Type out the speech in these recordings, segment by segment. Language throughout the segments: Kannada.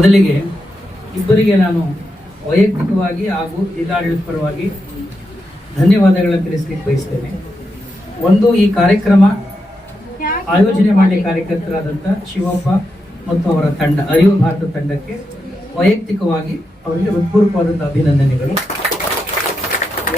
ಮೊದಲಿಗೆ ಇಬ್ಬರಿಗೆ ನಾನು ವೈಯಕ್ತಿಕವಾಗಿ ಹಾಗೂ ಜಿಲ್ಲಾಡಳಿತ ಪರವಾಗಿ ಧನ್ಯವಾದಗಳನ್ನು ತಿಳಿಸ್ಲಿಕ್ಕೆ ಬಯಸ್ತೇನೆ. ಒಂದು, ಈ ಕಾರ್ಯಕ್ರಮ ಆಯೋಜನೆ ಮಾಡಿ ಕಾರ್ಯಕರ್ತರಾದಂಥ ಶಿವಪ್ಪ ಮತ್ತು ಅವರ ತಂಡ, ಅರಿವು ಭಾರತ ತಂಡಕ್ಕೆ ವೈಯಕ್ತಿಕವಾಗಿ ಅವರಿಗೆ ಹೃತ್ಪೂರ್ವಕವಾದಂಥ ಅಭಿನಂದನೆಗಳು.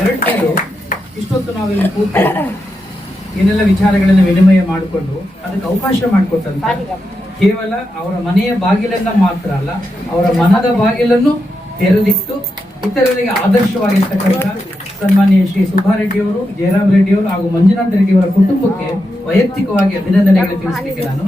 ಎರಡನೇದು, ಇಷ್ಟೊತ್ತು ನಾವಿಲ್ಲಿ ಕೂತು ಏನೆಲ್ಲ ವಿಚಾರಗಳನ್ನು ವಿನಿಮಯ ಮಾಡಿಕೊಂಡು ಅದಕ್ಕೆ ಅವಕಾಶ ಮಾಡಿಕೊಟ್ಟಂತ. ಕೇವಲ ಅವರ ಮನೆಯ ಬಾಗಿಲನ್ನ ಮಾತ್ರ ಅಲ್ಲ ಅವರ ಮನದ ಬಾಗಿಲನ್ನು ತೆರೆದಿಟ್ಟು ಇತರರಿಗೆ ಆದರ್ಶವಾಗಿರ್ತಕ್ಕಂಥ ಸನ್ಮಾನ್ಯ ಶ್ರೀ ಸುಬ್ಬಾರೆಡ್ಡಿ ಅವರು ಜಯರಾಮ್ ರೆಡ್ಡಿ ಅವರು ಹಾಗೂ ಮಂಜುನಾಥ್ ರೆಡ್ಡಿ ಅವರ ಕುಟುಂಬಕ್ಕೆ ವೈಯಕ್ತಿಕವಾಗಿ ಅಭಿನಂದನೆಗಳು ತಿಳಿಸಲಿಕ್ಕೆ ನಾನು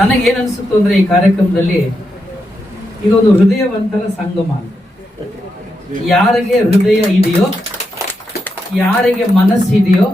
ನನಗೆ ಅಂದ್ರೆ ಈ ಕಾರ್ಯಕ್ರಮದಲ್ಲಿ ಇದೊಂದು ಹೃದಯವಂತರ ಸಂಗಮ ಯಾರಿಗೆ ಹೃದಯ ಇದೆಯೋ ಯಾರಿಗೆ ಮನಸ್ಸಿದೆಯೋ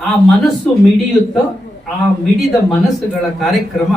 ಆ ಮನಸ್ಸು ಮಿಡಿಯುತ್ತೋ ಆ ಮಿಡಿದ ಮನಸ್ಸುಗಳ ಕಾರ್ಯಕ್ರಮ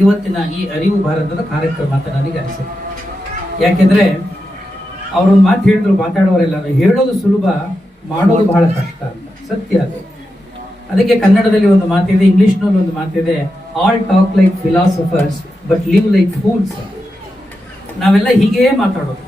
ಇವತ್ತಿನ ಈ ಅರಿವು ಭಾರತದ ಕಾರ್ಯಕ್ರಮ ಅಂತ ನನಗೆ ಅನಿಸುತ್ತೆ. ಯಾಕೆಂದ್ರೆ ಅವರೊಂದು ಮಾತು ಹೇಳಿದ್ರು, ಮಾತಾಡೋರೆಲ್ಲ ಹೇಳೋದು ಸುಲಭ, ಮಾಡೋದು ಬಹಳ ಕಷ್ಟ ಅಂತ. ಸತ್ಯ ಅದು. ಅದಕ್ಕೆ ಕನ್ನಡದಲ್ಲಿ ಒಂದು ಮಾತಿದೆ, ಇಂಗ್ಲಿಷ್ನಲ್ಲಿ ಒಂದು ಮಾತಿದೆ all talk like philosophers but live like fools ನಾವೆಲ್ಲ ಹೀಗೇ ಮಾತಾಡೋದು.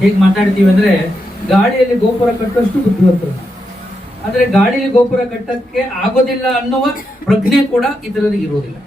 ಹೇಗೆ ಮಾತಾಡ್ತೀವಿ ಅಂದ್ರೆ ಗಾಳಿಯಲ್ಲಿ ಗೋಪುರ ಕಟ್ಟುವಷ್ಟು ಬುದ್ಧಿವಂತರು ನಾವು. ಆದ್ರೆ ಗಾಳಿಲಿ ಗೋಪುರ ಕಟ್ಟಕ್ಕೆ ಆಗೋದಿಲ್ಲ ಅನ್ನುವ ಪ್ರಜ್ಞೆ ಕೂಡ ಇದರಲ್ಲಿ ಇರೋದಿಲ್ಲ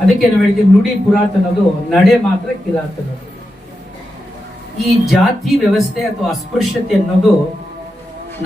ಅದಕ್ಕೆ ನಾವು ಹೇಳ್ತೀವಿ ನುಡಿ ಪುರಾತನದು, ನಡೆ ಮಾತ್ರ ಕಿರಾತನದು. ಈ ಜಾತಿ ವ್ಯವಸ್ಥೆ ಅಥವಾ ಅಸ್ಪೃಶ್ಯತೆ ಅನ್ನೋದು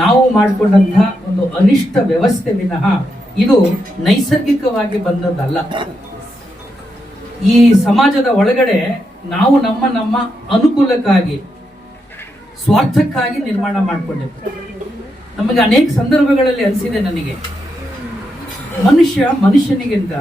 ನಾವು ಮಾಡಿಕೊಂಡಂತಹ ಒಂದು ಅನಿಷ್ಟ ವ್ಯವಸ್ಥೆ ವಿನಃ ಇದು ನೈಸರ್ಗಿಕವಾಗಿ ಬಂದದ್ದಲ್ಲ. ಈ ಸಮಾಜದ ಒಳಗಡೆ ನಾವು ನಮ್ಮ ನಮ್ಮ ಅನುಕೂಲಕ್ಕಾಗಿ, ಸ್ವಾರ್ಥಕ್ಕಾಗಿ ನಿರ್ಮಾಣ ಮಾಡಿಕೊಂಡಿದ್ದು ನಮಗೆ ಅನೇಕ ಸಂದರ್ಭಗಳಲ್ಲಿ ಅನಿಸಿದೆ ನನಗೆ. ಮನುಷ್ಯ ಮನುಷ್ಯನಿಗಿಂತ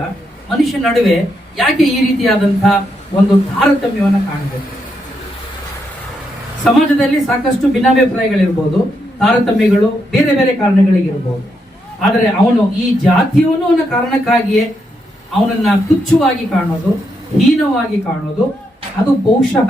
ಮನುಷ್ಯ ನಡುವೆ ಯಾಕೆ ಈ ರೀತಿಯಾದಂತಹ ಒಂದು ತಾರತಮ್ಯವನ್ನು ಕಾಣಬೇಕು? ಸಮಾಜದಲ್ಲಿ ಸಾಕಷ್ಟು ಭಿನ್ನಾಭಿಪ್ರಾಯಗಳಿರ್ಬೋದು, ತಾರತಮ್ಯಗಳು ಬೇರೆ ಬೇರೆ ಕಾರಣಗಳಿಗಿರ್ಬೋದು. ಆದರೆ ಅವನು ಈ ಜಾತಿಯವನು ಅನ್ನೋ ಕಾರಣಕ್ಕಾಗಿಯೇ ಅವನನ್ನ ತುಚ್ಛವಾಗಿ ಕಾಣೋದು, ಹೀನವಾಗಿ ಕಾಣೋದು, ಅದು ಬಹುಶಃ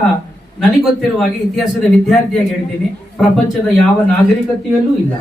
ನನಗೆ ಗೊತ್ತಿರುವ ಹಾಗೆ ಇತಿಹಾಸದ ವಿದ್ಯಾರ್ಥಿಯಾಗಿ ಹೇಳ್ತೀನಿ, ಪ್ರಪಂಚದ ಯಾವ ನಾಗರಿಕತೆಯಲ್ಲೂ ಇಲ್ಲ.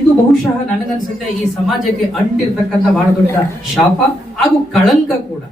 ಇದು ಬಹುಶಃ ನನಗನ್ಸುತ್ತೆ ಈ ಸಮಾಜಕ್ಕೆ ಅಂಟಿರ್ತಕ್ಕಂಥ ಬಹಳ ದೊಡ್ಡ ಶಾಪ ಹಾಗೂ ಕಳಂಕ ಕೂಡ.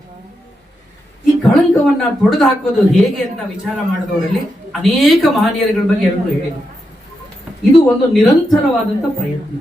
ಈ ಕಳಂಕವನ್ನ ತೊಡೆದು ಹಾಕೋದು ಹೇಗೆ ಅಂತ ವಿಚಾರ ಮಾಡಿದವರಲ್ಲಿ ಅನೇಕ ಮಹನೀಯರುಗಳ ಬಗ್ಗೆ ಎಲ್ಲರೂ ಹೇಳಿದರು. ಇದು ಒಂದು ನಿರಂತರವಾದಂತ ಪ್ರಯತ್ನ.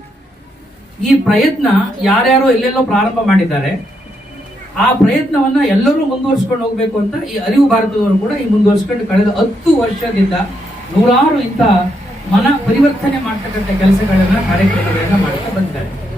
ಈ ಪ್ರಯತ್ನ ಯಾರ್ಯಾರೋ ಎಲ್ಲೆಲ್ಲೋ ಪ್ರಾರಂಭ ಮಾಡಿದ್ದಾರೆ. ಆ ಪ್ರಯತ್ನವನ್ನ ಎಲ್ಲರೂ ಮುಂದುವರ್ಸ್ಕೊಂಡು ಹೋಗ್ಬೇಕು ಅಂತ ಈ ಅರಿವು ಭಾರತದವರು ಕೂಡ ಈ ಮುಂದುವರ್ಸ್ಕೊಂಡು ಕಳೆದ ಹತ್ತು ವರ್ಷದಿಂದ ನೂರಾರು ಇಂಥ ಮನ ಪರಿವರ್ತನೆ ಮಾಡ್ತಕ್ಕಂಥ ಕೆಲಸಗಳನ್ನ, ಕಾರ್ಯಕ್ರಮಗಳನ್ನ ಮಾಡ್ತಾ ಬಂದಿದ್ದಾರೆ.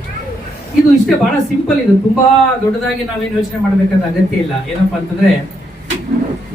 ಇದು ಇಷ್ಟೇ ಬಹಳ ಸಿಂಪಲ್ ಇದು. ತುಂಬಾ ದೊಡ್ಡದಾಗಿ ನಾವೇನು ಯೋಚನೆ ಮಾಡಬೇಕಾದ ಅಗತ್ಯ ಇಲ್ಲ. ಏನಪ್ಪಾ ಅಂತಂದ್ರೆ,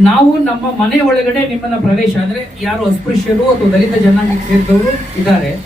ನಾವು ನಮ್ಮ ಮನೆ ಒಳಗಡೆ ನಿಮ್ಮನ್ನ ಪ್ರವೇಶ, ಅಂದ್ರೆ ಯಾರು ಅಸ್ಪೃಶ್ಯರು ಅಥವಾ ದಲಿತ ಜನಾಂಗಕ್ಕೆ ಸೇರಿದವರು ಇದ್ದಾರೆ,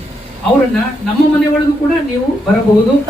ಅವರನ್ನ ನಮ್ಮ ಮನೆ ಒಳಗೂ ಕೂಡ ನೀವು ಬರಬಹುದು.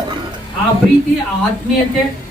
ಆ ಪ್ರೀತಿ, ಆ ಆತ್ಮೀಯತೆ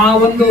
ಆ ಒಂದು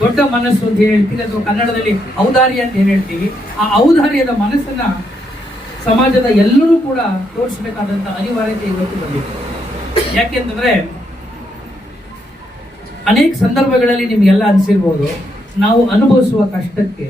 ದೊಡ್ಡ ಮನಸ್ಸು ಅಂತ ಹೇಳ್ತೀವಿ ಅಥವಾ ಕನ್ನಡದಲ್ಲಿ ಔದಾರ್ಯ ಅಂತ ಏನ್ ಹೇಳ್ತೀವಿ ಆ ಔದಾರ್ಯದ ಮನಸ್ಸನ್ನ ಸಮಾಜದ ಎಲ್ಲರೂ ಕೂಡ ತೋರಿಸಬೇಕಾದಂತ ಅನಿವಾರ್ಯತೆ ಇವತ್ತು ಬಂದಿದೆ. ಯಾಕೆಂತಂದ್ರೆ ಅನೇಕ ಸಂದರ್ಭಗಳಲ್ಲಿ ನಿಮ್ಗೆಲ್ಲ ಅನಿಸಿರ್ಬೋದು, ನಾವು ಅನುಭವಿಸುವ ಕಷ್ಟಕ್ಕೆ,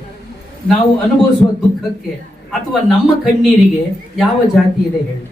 ನಾವು ಅನುಭವಿಸುವ ದುಃಖಕ್ಕೆ, ಅಥವಾ ನಮ್ಮ ಕಣ್ಣೀರಿಗೆ ಯಾವ ಜಾತಿ ಇದೆ ಹೇಳಿ.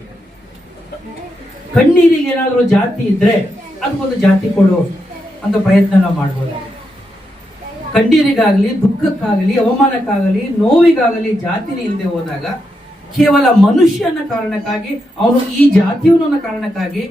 ಕಣ್ಣೀರಿಗೆ ಏನಾದರೂ ಜಾತಿ ಇದ್ರೆ ಅದಕ್ಕೊಂದು ಜಾತಿ ಕೊಡು. ಅಂತ ಪ್ರಯತ್ನ ನಾವು ಮಾಡ್ಬೋದಾಗಿದೆ ಕಣ್ಣೀರಿಗಾಗಲಿ, ದುಃಖಕ್ಕಾಗಲಿ, ಅವಮಾನಕ್ಕಾಗಲಿ, ನೋವಿಗಾಗಲಿ, ಜಾತಿನೇ ಇಲ್ಲದೆ ಹೋದಾಗ ಕೇವಲ ಮನುಷ್ಯನ ಕಾರಣಕ್ಕಾಗಿ, ಅವನು ಈ ಜಾತಿಯವನ ಕಾರಣಕ್ಕಾಗಿ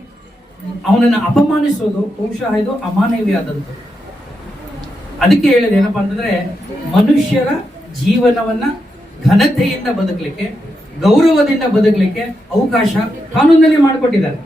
ಅವನನ್ನು ಅಪಮಾನಿಸೋದು ಬಹುಶಃ ಇದು ಅಮಾನವೀಯ ಅದಕ್ಕೆ ಹೇಳಿದ ಏನಪ್ಪಾ ಅಂತಂದ್ರೆ, ಮನುಷ್ಯರ ಜೀವನವನ್ನ ಘನತೆಯಿಂದ ಬದುಕಲಿಕ್ಕೆ, ಗೌರವದಿಂದ ಬದುಕಲಿಕ್ಕೆ ಅವಕಾಶ ಕಾನೂನಲ್ಲಿ ಮಾಡಿಕೊಟ್ಟಿದ್ದಾರೆ.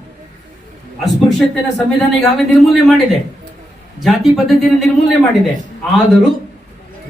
ಅಸ್ಪೃಶ್ಯತೆಯ ಸಂವಿಧಾನ ಈಗಾಗಲೇ ನಿರ್ಮೂಲನೆ ಮಾಡಿದೆ. ಜಾತಿ ಪದ್ಧತಿಯನ್ನು ನಿರ್ಮೂಲನೆ ಮಾಡಿದೆ. ಆದರೂ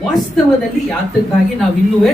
ವಾಸ್ತವದಲ್ಲಿ ಯಾತಕ್ಕಾಗಿ ನಾವು ಇನ್ನುವೇ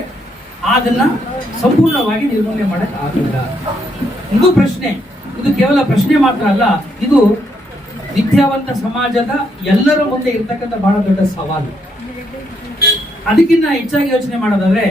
ಅದನ್ನ ಸಂಪೂರ್ಣವಾಗಿ ನಿರ್ಮೂಲನೆ ಮಾಡಕ್ ಆಗಲಿಲ್ಲ ಇದು ಪ್ರಶ್ನೆ, ಇದು ಕೇವಲ ಪ್ರಶ್ನೆ ಮಾತ್ರ ಅಲ್ಲ, ಇದು ವಿದ್ಯಾವಂತ ಸಮಾಜದ ಎಲ್ಲರ ಮುಂದೆ ಇರ್ತಕ್ಕಂಥ ಬಹಳ ದೊಡ್ಡ ಸವಾಲು. ಅದಕ್ಕಿಂತ ಹೆಚ್ಚಾಗಿ ಯೋಚನೆ ಮಾಡೋದಾದ್ರೆ,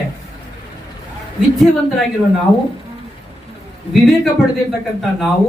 ವಿದ್ಯಾವಂತರಾಗಿರುವ ನಾವು, ವಿವೇಕ ಪಡೆದಿರ್ತಕ್ಕಂಥ ನಾವು,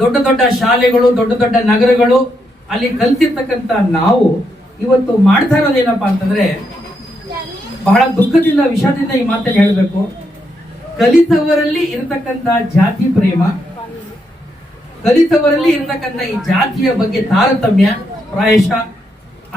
ದೊಡ್ಡ ದೊಡ್ಡ ಶಾಲೆಗಳು, ದೊಡ್ಡ ದೊಡ್ಡ ನಗರಗಳು ಅಲ್ಲಿ ಕಲ್ತಿರ್ತಕ್ಕಂಥ ನಾವು ಇವತ್ತು ಮಾಡ್ತಾ ಇರೋದೇನಪ್ಪಾ ಅಂತಂದ್ರೆ ಬಹಳ ದುಃಖದಿಂದ, ವಿಷಾದದಿಂದ ಈ ಮಾತನ್ನು ಹೇಳಬೇಕು. ಕಲಿತವರಲ್ಲಿ ಇರತಕ್ಕಂತ ಜಾತಿ ಪ್ರೇಮ, ಕಲಿತವರಲ್ಲಿ ಇರತಕ್ಕಂತ ಈ ಜಾತಿಯ ಬಗ್ಗೆ ತಾರತಮ್ಯ, ಪ್ರಾಯಶಃ,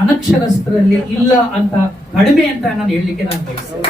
ಅನಕ್ಷರಸ್ಥರಲ್ಲಿ ಇಲ್ಲ ಅಂತ, ಕಡಿಮೆ ಅಂತ ನಾನು ಹೇಳಲಿಕ್ಕೆ ನಾನು ಬಯಸ್ತೇನೆ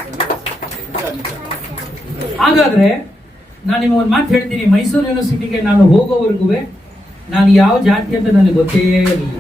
ಹಾಗಾದ್ರೆ, ನಾನು ನಿಮಗೆ ಒಂದು ಮಾತು ಹೇಳ್ತೀನಿ. ಮೈಸೂರು ಯೂನಿವರ್ಸಿಟಿಗೆ ನಾನು ಹೋಗೋವರೆಗೂ ನಾನು ಯಾವ ಜಾತಿ ಅಂತ ನನಗೆ ಗೊತ್ತೇ ಇರಲಿಲ್ಲ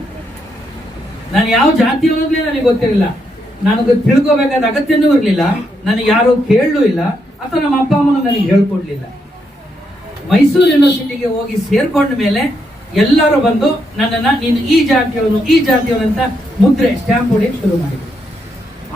ನಾನು ಯಾವ ಜಾತಿ ಅನ್ನೋದ್ಲೇ ನನಗೆ ಗೊತ್ತಿರಲಿಲ್ಲ ನನಗೆ ತಿಳ್ಕೋಬೇಕಾದ ಅಗತ್ಯನೂ ಇರಲಿಲ್ಲ. ನನಗೆ ಯಾರು ಕೇಳಲೂ ಇಲ್ಲ. ಅಥವಾ ನಮ್ಮ ಅಪ್ಪ ಅಮ್ಮನೂ ನನಗೆ ಹೇಳ್ಕೊಡ್ಲಿಲ್ಲ. ಮೈಸೂರು ಯೂನಿವರ್ಸಿಟಿಗೆ ಹೋಗಿ ಸೇರ್ಕೊಂಡ ಮೇಲೆ ಎಲ್ಲರೂ ಬಂದು ನನ್ನನ್ನ ನೀನು ಈ ಜಾತಿಯವನು ಈ ಜಾತಿಯವನು ಅಂತ ಮುದ್ರೆ, ಸ್ಟ್ಯಾಂಪ್ ಹೊಡೆಯಕ್ಕೆ ಶುರು ಮಾಡಿದ್ರು.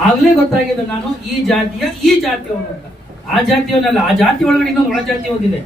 ಆಗ್ಲೇ ಗೊತ್ತಾಗಿದೆ ನಾನು ಈ ಜಾತಿಯ, ಈ ಜಾತಿಯವನು ಅಂತ. ಆ ಜಾತಿಯವನಲ್ಲ, ಆ ಜಾತಿ ಒಳಗಡೆ ಇನ್ನೊಂದು ಒಳ ಜಾತಿ ಹೋಗಿದೆ.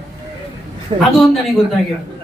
ಅದು ಒಂದು ನನಗೆ ಗೊತ್ತಾಗಿರೋದು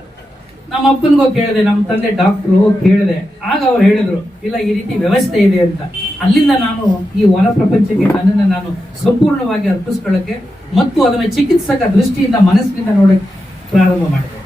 ನಮ್ಮ ಅಪ್ಪನಿಗೂ ಕೇಳಿದೆ ನಮ್ಮ ತಂದೆ ಡಾಕ್ಟ್ರು ಕೇಳಿದೆ. ಆಗ ಅವ್ರು ಹೇಳಿದ್ರು ಇಲ್ಲ ಈ ರೀತಿ ವ್ಯವಸ್ಥೆ ಇದೆ ಅಂತ. ಅಲ್ಲಿಂದ ನಾನು ಈ ಹೊರ ಪ್ರಪಂಚಕ್ಕೆ ನನ್ನನ್ನು ನಾನು ಸಂಪೂರ್ಣವಾಗಿ ಅರ್ಪಿಸ್ಕೊಳ್ಳಕ್ಕೆ ಮತ್ತು ಅದನ್ನ ಚಿಕಿತ್ಸಕ ದೃಷ್ಟಿಯಿಂದ ಮನಸ್ಸಿನಿಂದ ನೋಡಕ್ಕೆ ಪ್ರಾರಂಭ ಮಾಡಿದೆ.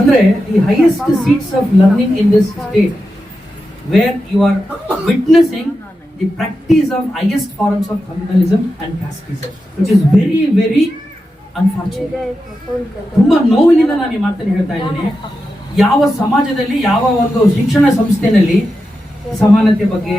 ಅಂದ್ರೆ the highest seats of learning in this state where you are witnessing the practice of highest forms of communalism and casteism which is very very unfortunate ತುಂಬಾ ನೋವಿನಿಂದ ನಾನು ಈ ಮಾತನ್ನು ಹೇಳ್ತಾ ಇದ್ದೇನೆ. ಯಾವ ಸಮಾಜದಲ್ಲಿ, ಯಾವ ಒಂದು ಶಿಕ್ಷಣ ಸಂಸ್ಥೆನಲ್ಲಿ ಸಮಾನತೆ ಬಗ್ಗೆ,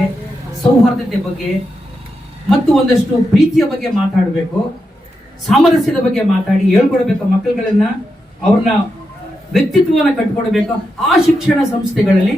ಸೌಹಾರ್ದತೆ ಬಗ್ಗೆ ಮತ್ತು ಒಂದಷ್ಟು ಪ್ರೀತಿಯ ಬಗ್ಗೆ ಮಾತಾಡಬೇಕು, ಸಾಮರಸ್ಯದ ಬಗ್ಗೆ ಮಾತಾಡಿ, ಹೇಳ್ಕೊಡ್ಬೇಕು ಮಕ್ಕಳುಗಳನ್ನ, ಅವ್ರನ್ನ ವ್ಯಕ್ತಿತ್ವವನ್ನು ಕಟ್ಕೊಡ್ಬೇಕು. ಆ ಶಿಕ್ಷಣ ಸಂಸ್ಥೆಗಳಲ್ಲಿ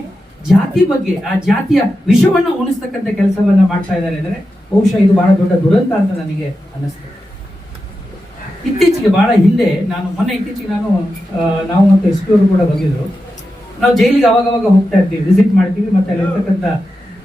ಜಾತಿ ಬಗ್ಗೆ, ಆ ಜಾತಿಯ ವಿಷವನ್ನ ಉಣಿಸ್ತಕ್ಕಂಥ ಕೆಲಸವನ್ನ ಮಾಡ್ತಾ ಇದ್ದಾರೆ ಅಂದ್ರೆ ಬಹುಶಃ ಇದು ಬಹಳ ದೊಡ್ಡ ದುರಂತ ಅಂತ ನನಗೆ ಅನ್ನಿಸ್ತದೆ. ಇತ್ತೀಚೆಗೆ ಬಹಳ ಹಿಂದೆ ನಾನು, ಮೊನ್ನೆ ಇತ್ತೀಚೆಗೆ ನಾನು ನಾವು ಮತ್ತು ಎಸ್ ಪಿ ಕೂಡ ಬಂದಿದ್ರು. ನಾವು ಜೈಲಿಗೆ ಅವಾಗ ಹೋಗ್ತಾ ಇರ್ತೀವಿ ವಿಸಿಟ್ ಮಾಡ್ತೀವಿ ಮತ್ತೆ ಅಲ್ಲಿರ್ತಕ್ಕಂಥ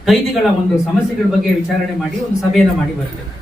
ಕೈದಿಗಳ ಒಂದು ಸಮಸ್ಯೆಗಳ ಬಗ್ಗೆ ವಿಚಾರಣೆ ಮಾಡಿ, ಒಂದು ಸಭೆಯನ್ನು ಮಾಡಿ ಬರ್ತೇವೆ.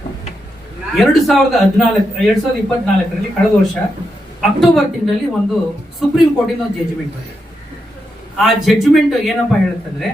ಎರಡು ಸಾವಿರದ ಹದಿನಾಲ್ಕು, ಎರಡು ಸಾವಿರದ ಇಪ್ಪತ್ನಾಲ್ಕರಲ್ಲಿ ಕಳೆದ ವರ್ಷ ಅಕ್ಟೋಬರ್ ತಿಂಗಳಲ್ಲಿ ಒಂದು ಸುಪ್ರೀಂ ಕೋರ್ಟಿನ ಒಂದು ಜಡ್ಜ್ಮೆಂಟ್ ಬಂದಿದೆ ಆ ಜಡ್ಜ್ಮೆಂಟ್ ಏನಪ್ಪ ಹೇಳುತ್ತಂದ್ರೆ,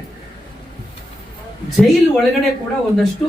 ಜೈಲ್ ಒಳಗಡೆ ಕೂಡ ಒಂದಷ್ಟು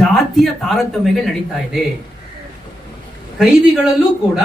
ಜಾತಿಯ ತಾರತಮ್ಯಗಳು ನಡೀತಾ ಇದೆ. ಕೈದಿಗಳಲ್ಲೂ ಕೂಡ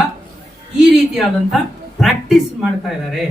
ಈ ರೀತಿಯಾದಂತ ಪ್ರಾಕ್ಟೀಸ್ ಮಾಡ್ತಾ ಇದ್ದಾರೆ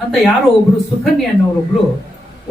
ಅಂತ ಯಾರೋ ಒಬ್ರು ಸುಕನ್ಯಾ ಅನ್ನೋರೊಬ್ರು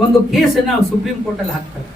ಒಂದು ಕೇಸನ್ನು ಸುಪ್ರೀಂ ಕೋರ್ಟಲ್ಲಿ ಹಾಕ್ತಾರೆ.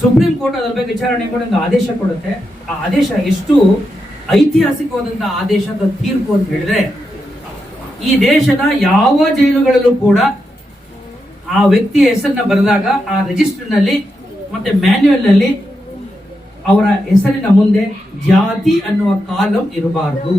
ಸುಪ್ರೀಂ ಕೋರ್ಟ್ ಅದರ ಬಗ್ಗೆ ವಿಚಾರಣೆ ಕೂಡ ಒಂದು ಆದೇಶ ಕೊಡುತ್ತೆ. ಆ ಆದೇಶ ಎಷ್ಟು ಐತಿಹಾಸಿಕವಾದಂತ ಆದೇಶದ ತೀರ್ಪು ಅಂತ ಹೇಳಿದ್ರೆ, ಈ ದೇಶದ ಯಾವ ಜೈಲುಗಳಲ್ಲೂ ಕೂಡ ಆ ವ್ಯಕ್ತಿಯ ಹೆಸರನ್ನ ಬರೆದಾಗ ಆ ರಿಜಿಸ್ಟರ್ನಲ್ಲಿ ಮತ್ತೆ ಮ್ಯಾನ್ಯುಯಲ್ನಲ್ಲಿ ಅವರ ಹೆಸರಿನ ಮುಂದೆ ಜಾತಿ ಅನ್ನುವ ಕಾಲಂ ಇರಬಾರದು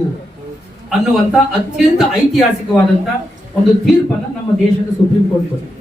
ಅನ್ನುವಂತ ಅತ್ಯಂತ ಐತಿಹಾಸಿಕವಾದಂತ ಒಂದು ತೀರ್ಪನ್ನ ನಮ್ಮ ದೇಶದ ಸುಪ್ರೀಂ ಕೋರ್ಟ್ ಕೊಟ್ಟಿದೆ.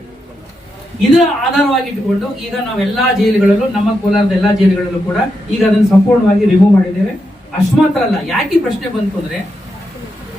ಇದರ ಆಧಾರವಾಗಿ ಇಟ್ಟುಕೊಂಡು ಈಗ ನಾವೆಲ್ಲ ಜೈಲುಗಳಲ್ಲೂ, ನಮ್ಮ ಕೋಲಾರದ ಎಲ್ಲಾ ಜೈಲುಗಳಲ್ಲೂ ಕೂಡ ಈಗ ಅದನ್ನು ಸಂಪೂರ್ಣವಾಗಿ ರಿಮೂವ್ ಮಾಡಿದ್ದೇವೆ. ಅಷ್ಟು ಮಾತ್ರ ಅಲ್ಲ, ಯಾಕೆ ಪ್ರಶ್ನೆ ಬಂತು ಅಂದ್ರೆ,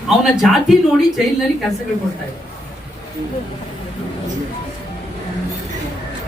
ಅವನ ಜಾತಿ ನೋಡಿ ಜೈಲಿನಲ್ಲಿ ಕೆಲಸಗಳು ಕೊಡ್ತಾ ಇದ್ದಾರೆ.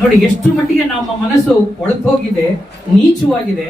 ನೋಡಿ, ಎಷ್ಟು ಮಟ್ಟಿಗೆ ನಮ್ಮ ಮನಸ್ಸು ಹೋಗಿದೆ ನೀಚವಾಗಿದೆ,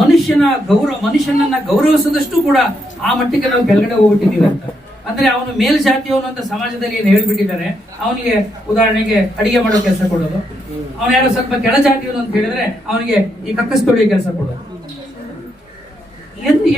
ಮನುಷ್ಯನ ಗೌರವ, ಮನುಷ್ಯನನ್ನ ಗೌರವಿಸದಷ್ಟು ಕೂಡ ಆ ಮಟ್ಟಿಗೆ ನಾವು ಕೆಳಗಡೆ ಹೋಗ್ಬಿಟ್ಟಿದ್ದೀವಿ ಅಂತ. ಅಂದ್ರೆ ಅವನು ಮೇಲ್ಜಾತಿಯವನು ಅಂತ ಸಮಾಜದಲ್ಲಿ ಏನು ಹೇಳ್ಬಿಟ್ಟಿದ್ದಾರೆ, ಅವನಿಗೆ ಉದಾಹರಣೆಗೆ ಅಡಿಗೆ ಮಾಡೋ ಕೆಲಸ ಕೊಡೋದು. ಅವನ ಯಾರೋ ಸ್ವಲ್ಪ ಕೆಳ ಜಾತಿಯವನು ಅಂತ ಹೇಳಿದ್ರೆ ಅವನಿಗೆ ಈ ಕಕ್ಕಸ್ ತೊಳೆಯೋ ಕೆಲಸ ಕೊಡೋದು.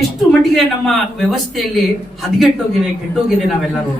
ಎಷ್ಟು ಮಟ್ಟಿಗೆ ನಮ್ಮ ವ್ಯವಸ್ಥೆಯಲ್ಲಿ ಹದಗೆಟ್ಟೋಗಿದೆ, ಕೆಟ್ಟೋಗಿದೆ ನಾವೆಲ್ಲರೂ?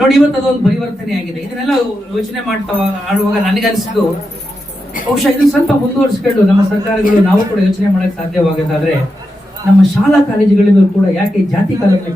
ನೋಡಿ ಇವತ್ತು ಅದೊಂದು ಪರಿವರ್ತನೆ ಆಗಿದೆ. ಇದನ್ನೆಲ್ಲ ಯೋಚನೆ ಮಾಡ್ತಾ ಆಡುವಾಗ ನನಗನ್ಸಿದ್ದು, ಬಹುಶಃ ಇದನ್ನು ಸ್ವಲ್ಪ ಮುಂದುವರಿಸ್ಕೊಂಡು ನಮ್ಮ ಸರ್ಕಾರಗಳು ನಾವು ಕೂಡ ಯೋಚನೆ ಮಾಡಕ್ ಸಾಧ್ಯವಾಗೋದಾದ್ರೆ ನಮ್ಮ ಶಾಲಾ ಕಾಲೇಜುಗಳಿಗೂ ಕೂಡ ಯಾಕೆ ಜಾತಿ ಕಾಲಕ್ಕೆ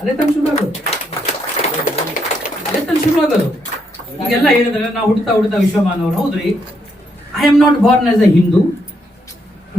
ಅದೇ ತಮ್ಮ ಶುರು ಆಗೋದು. ಅದೇ ಶುರು ಆಗೋದು. ಈಗೆಲ್ಲ ಹೇಳಿದ್ರೆ ನಾವು ಹುಡ್ತಾ ಹುಡ್ತಾ ವಿಶ್ವಮಾನವರು ಹೌದ್ರಿ? I am not born as a Hindu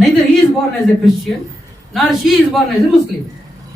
neither is born as a Christian nor she is born as a Muslim.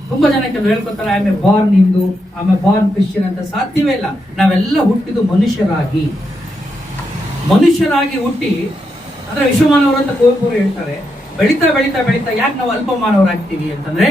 ತುಂಬಾ ಜನ ಕೆಲವರು ಹೇಳ್ಕೊತಾರೆ I a born Hindu I a born Christian ಅಂತ ಸಾಧ್ಯವೇ ಇಲ್ಲ. ನಾವೆಲ್ಲ ಹುಟ್ಟಿದ್ದು ಮನುಷ್ಯರಾಗಿ. ಮನುಷ್ಯರಾಗಿ ಹುಟ್ಟಿ, ಅಂದ್ರೆ ವಿಶ್ವಮಾನವರು ಅಂತ ಕುವೆಂಪು ಹೇಳ್ತಾರೆ, ಬೆಳೀತಾ ಬೆಳೀತಾ ಬೆಳೀತಾ ಯಾಕೆ ನಾವು ಅಲ್ಪಮಾನವರಾಗ್ತೀವಿ ಅಂತಂದ್ರೆ,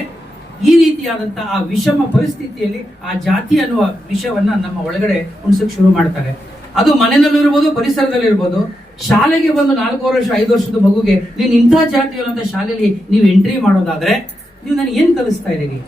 ಈ ರೀತಿಯಾದಂತಹ ಆ ವಿಷಮ ಪರಿಸ್ಥಿತಿಯಲ್ಲಿ ಆ ಜಾತಿ ಅನ್ನುವ ವಿಷಯವನ್ನ ನಮ್ಮ ಒಳಗಡೆ ಉಣ್ಸಕ್ ಶುರು ಮಾಡ್ತಾರೆ. ಅದು ಮನೆಯಲ್ಲೂ ಇರ್ಬೋದು, ಪರಿಸರದಲ್ಲಿ ಇರ್ಬೋದು. ಶಾಲೆಗೆ ಬಂದು ನಾಲ್ಕು ವರ್ಷ, ಐದು ವರ್ಷದ ಮಗುಗೆ, ನೀನ್ ಇಂಥ ಜಾತಿಯಲ್ಲಂತ ಶಾಲೆಯಲ್ಲಿ ನೀವು ಎಂಟ್ರಿ ಮಾಡೋದಾದ್ರೆ ನೀವು ನನಗೆ ಏನ್ ಕಲಿಸ್ತಾ ಇದ್ದೀರಿ?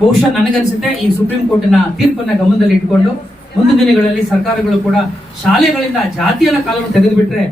ಬಹುಶಃ ನನಗನ್ಸುತ್ತೆ ಈ ಸುಪ್ರೀಂ ಕೋರ್ಟಿನ ತೀರ್ಪನ್ನ ಗಮನದಲ್ಲಿ ಇಟ್ಕೊಂಡು ಮುಂದಿನ ದಿನಗಳಲ್ಲಿ ಸರ್ಕಾರಗಳು ಕೂಡ ಶಾಲೆಗಳಿಂದ ಜಾತಿಯನ್ನ ಕಾಲವನ್ನು ತೆಗೆದುಬಿಟ್ರೆ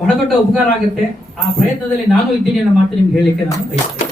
ಬಹಳ ದೊಡ್ಡ ಉಪಕಾರ ಆಗುತ್ತೆ. ಆ ಪ್ರಯತ್ನದಲ್ಲಿ ನಾನು ಇದ್ದೀನಿ ಅನ್ನೋ ಮಾತು ನಿಮ್ಗೆ ಹೇಳಲಿಕ್ಕೆ ನಾನು ಬಯಸ್ತೇನೆ.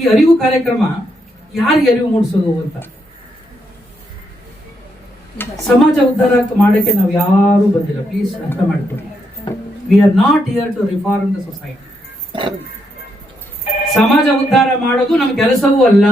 ಈ ಅರಿವು ಕಾರ್ಯಕ್ರಮ ಯಾರಿಗೆ ಅರಿವು ಮೂಡಿಸೋದು ಅಂತ? ಸಮಾಜ ಉದ್ಧಾರ ಮಾಡಕ್ಕೆ ನಾವು ಯಾರು ಬಂದಿಲ್ಲ. ಪ್ಲೀಸ್ ಅರ್ಥ ಮಾಡ್ಕೊಳ್ಳಿ. We are not here to reform the society ಸಮಾಜ ಉದ್ಧಾರ ಮಾಡೋದು ನಮ್ಮ ಕೆಲಸವೂ ಅಲ್ಲ.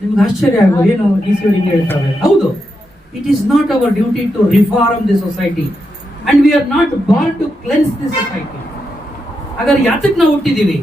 ನಿಮ್ಗೆ ಆಶ್ಚರ್ಯ ಆಗ್ಬೋದು ಏನು ಡಿ ಸಿ ಹೇಳ್ತಾರೆ? ಹೌದು. It is not our duty to reform the society and we are not bar to cleanse the society ಹಾಗಾದ್ರೆ ಯಾತಕ್ಕೆ ನಾವು ಹುಟ್ಟಿದ್ದೀವಿ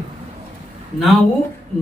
ನಾವು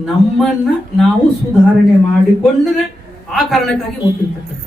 ನಮ್ಮನ್ನ ನಾವು ಸುಧಾರಣೆ ಮಾಡಿಕೊಂಡರೆ ಆ ಕಾರಣಕ್ಕಾಗಿ ಹುಟ್ಟಿರ್ತಕ್ಕಂಥದ್ದು.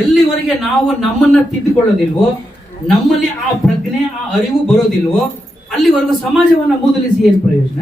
ಎಲ್ಲಿವರೆಗೆ ನಾವು ನಮ್ಮನ್ನ ತಿದ್ದುಕೊಳ್ಳೋದಿಲ್ವೋ ನಮ್ಮಲ್ಲಿ ಆ ಪ್ರಜ್ಞೆ, ಆ ಅರಿವು ಬರೋದಿಲ್ವೋ, ಅಲ್ಲಿವರೆಗೂ ಸಮಾಜವನ್ನ ಮೂದಲಿಸಿ ಏನು ಪ್ರಯೋಜನ?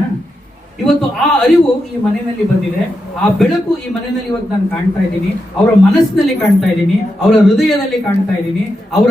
ಇವತ್ತು ಆ ಅರಿವು ಈ ಮನೆಯಲ್ಲಿ ಬಂದಿದೆ. ಆ ಬೆಳಕು ಈ ಮನೆಯಲ್ಲಿ ಇವತ್ತು ನಾನು ಕಾಣ್ತಾ ಇದ್ದೀನಿ. ಅವರ ಮನಸ್ಸಿನಲ್ಲಿ ಕಾಣ್ತಾ ಇದ್ದೀನಿ. ಅವರ ಹೃದಯದಲ್ಲಿ ಕಾಣ್ತಾ ಇದ್ದೀನಿ. ಅವರ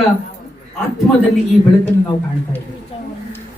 ಆತ್ಮದಲ್ಲಿ ಈ ಬೆಳಕನ್ನು ನಾವು ಕಾಣ್ತಾ ಇದ್ದೀವಿ.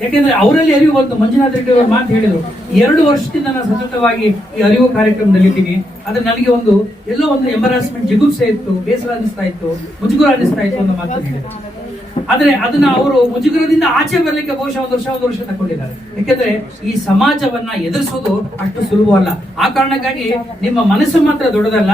ಯಾಕೆಂದ್ರೆ ಅವರಲ್ಲಿ ಅರಿವು ಬಂತು. ಮಂಜುನಾಥ್ ರೆಡ್ಡಿ ಅವರು ಮಾತು ಹೇಳಿದ್ರು. ಎರಡು ವರ್ಷದಿಂದ ನಾನು ಸತತವಾಗಿ ಈ ಅರಿವು ಕಾರ್ಯಕ್ರಮದಲ್ಲಿ ಇದ್ದೀನಿ ಆದ್ರೆ ನನಗೆ ಒಂದು ಎಲ್ಲೋ ಒಂದು ಎಂಬರಾಸ್ಮೆಂಟ್ ಜಿಗುಪ್ಸೆ ಇತ್ತು, ಬೇಸರ ಅನಿಸ್ತಾ ಇತ್ತು, ಮುಜುಗುರ ಅನಿಸ್ತಾ ಇತ್ತು ಅನ್ನೋ ಮಾತು ಹೇಳಿದ್ರು. ಆದ್ರೆ ಅದನ್ನ ಅವರು ಮುಜುಗರದಿಂದ ಆಚೆ ಬರಲಿಕ್ಕೆ ಬಹುಶಃ ಒಂದು ವರ್ಷ ಒಂದು ವರ್ಷ ತಗೊಂಡಿದ್ದಾರೆ ಯಾಕೆಂದ್ರೆ ಈ ಸಮಾಜವನ್ನ ಎದುರಿಸೋದು ಅಷ್ಟು ಸುಲಭವಲ್ಲ. ಆ ಕಾರಣಕ್ಕಾಗಿ ನಿಮ್ಮ ಮನಸ್ಸು ಮಾತ್ರ ದೊಡ್ಡದಲ್ಲ,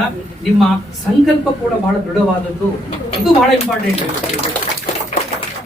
ನಿಮ್ಮ ಸಂಕಲ್ಪ ಕೂಡ ಬಹಳ ದೃಢವಾದದ್ದು. ಇದು ಬಹಳ ಇಂಪಾರ್ಟೆಂಟ್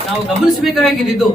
ನಾವು ಗಮನಿಸಬೇಕಾಗಿದ್ದು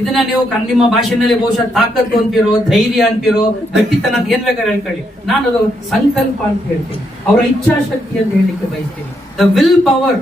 ಇದನ್ನ ನೀವು ನಿಮ್ಮ ಭಾಷೆನಲ್ಲಿ ಬಹುಶಃ ತಾಕತ್ತು ಅಂತಿರೋ, ಧೈರ್ಯ ಅಂತಿರೋ, ಗಟ್ಟಿತನ ಏನ್ ಬೇಕಾದ್ರೆ ಹೇಳ್ಕೊಳ್ಳಿ. ನಾನು ಅದು ಸಂಕಲ್ಪ ಅಂತ ಹೇಳ್ತೀನಿ. ಅವರ ಇಚ್ಛಾಶಕ್ತಿ ಅಂತ ಹೇಳಲಿಕ್ಕೆ ಬಯಸ್ತೀನಿ. The will power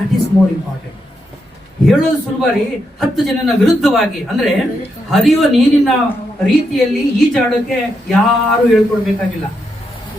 that is more important ಹೇಳೋದು ಸುಲಭ ರೀ ಹತ್ತು ಜನನ ವಿರುದ್ಧವಾಗಿ. ಅಂದ್ರೆ ಹರಿಯುವ ನೀರಿನ ರೀತಿಯಲ್ಲಿ ಈಜಾಡೋಕೆ ಯಾರು ಹೇಳ್ಕೊಡ್ಬೇಕಾಗಿಲ್ಲ.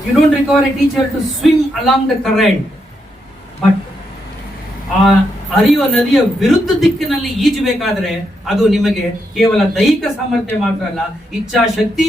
You don't recover a teacher to swim along the current but ಆ ಹರಿಯುವ ನದಿಯ ವಿರುದ್ಧ ದಿಕ್ಕಿನಲ್ಲಿ ಈಜಬೇಕಾದ್ರೆ ಅದು ನಿಮಗೆ ಕೇವಲ ದೈಹಿಕ ಸಾಮರ್ಥ್ಯ ಮಾತ್ರ ಅಲ್ಲ, ಇಚ್ಛಾಶಕ್ತಿ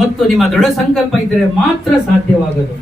ಮತ್ತು ನಿಮ್ಮ ದೃಢ ಸಂಕಲ್ಪ ಇದ್ದರೆ ಮಾತ್ರ ಸಾಧ್ಯವಾಗದು.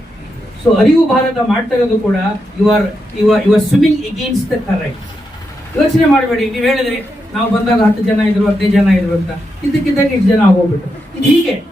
ಸೊ ಅರಿವು ಭಾರತ ಮಾಡ್ತಾ ಇರೋದು ಕೂಡ you are you are you are swimming against the current ಯೋಚನೆ ಮಾಡಬೇಡಿ. ನೀವು ಹೇಳಿದ್ರಿ ನಾವು ಬಂದಾಗ ಹತ್ತು ಜನ ಇದ್ರು, ಹದಿನೈದು ಜನ ಇದ್ರು ಅಂತ. ಇದಕ್ಕಿದ್ದಾಗ ಇಷ್ಟು ಜನ ಆಗೋಗ್ಬಿಟ್ಟು ಇದು ಹೀಗೆ.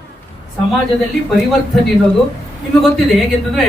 ಸಮಾಜದಲ್ಲಿ ಪರಿವರ್ತನೆ ಇರೋದು ನಿಮಗೆ ಗೊತ್ತಿದೆ. ಹೇಗೆಂತಂದ್ರೆ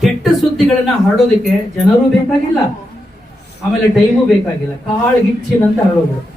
ಕೆಟ್ಟ ಸುದ್ದಿಗಳನ್ನ ಹರಡೋದಕ್ಕೆ ಜನರು ಬೇಕಾಗಿಲ್ಲ. ಆಮೇಲೆ ಟೈಮು ಬೇಕಾಗಿಲ್ಲ. ಕಾಳು ಹಿಚ್ಚಿನಂತ ಹರಡೋದು.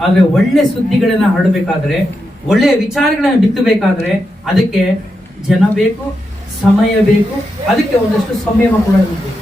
ಆದ್ರೆ ಒಳ್ಳೆ ಸುದ್ದಿಗಳನ್ನ ಹರಡಬೇಕಾದ್ರೆ, ಒಳ್ಳೆ ವಿಚಾರಗಳನ್ನ ಬಿತ್ತಬೇಕಾದ್ರೆ ಅದಕ್ಕೆ ಜನ ಬೇಕು, ಸಮಯ ಬೇಕು, ಅದಕ್ಕೆ ಒಂದಷ್ಟು ಸಂಯಮ ಕೂಡ ಬೇಕು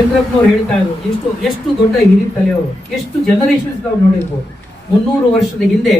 ಚಂದ್ರಪ್ಪನವ್ರು ಹೇಳ್ತಾ ಇದ್ರು, ಎಷ್ಟು ಎಷ್ಟು ದೊಡ್ಡ ಹಿರಿ ತಲೆಯವರು ಎಷ್ಟು ಜನರೇಷನ್ಸ್ ನಾವು ನೋಡಿರ್ಬೋದು. ಮುನ್ನೂರು ವರ್ಷದ ಹಿಂದೆ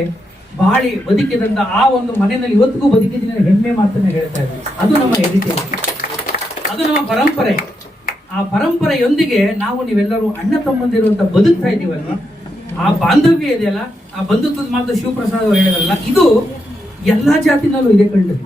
ಬಾಳಿ ಬದುಕಿದಂತ ಆ ಒಂದು ಮನೆಯಲ್ಲಿ ಇವತ್ತಿಗೂ ಬದುಕಿದ ಹೆಮ್ಮೆ ಮಾತನ್ನ ಹೇಳ್ತಾ ಇದ್ರು. ಅದು ನಮ್ಮ ಹೆರಿಟೇಜ್ ಅದು ನಮ್ಮ ಪರಂಪರೆ. ಆ ಪರಂಪರೆಯೊಂದಿಗೆ ನಾವು ನೀವೆಲ್ಲರೂ ಅಣ್ಣ ತಮ್ಮಂದಿರುವಂತ ಬದುಕ್ತಾ ಇದ್ದೀವಲ್ಲ ಆ ಬಾಂಧವ್ಯ ಇದೆಯಲ್ಲ, ಆ ಬಂಧುತ್ವದ ಮಾತು ಶಿವಪ್ರಸಾದ್ ಅವರು ಹೇಳಲ್ಲ ಇದು ಎಲ್ಲಾ ಜಾತಿನಲ್ಲೂ ಇದೆ ಕಂಡು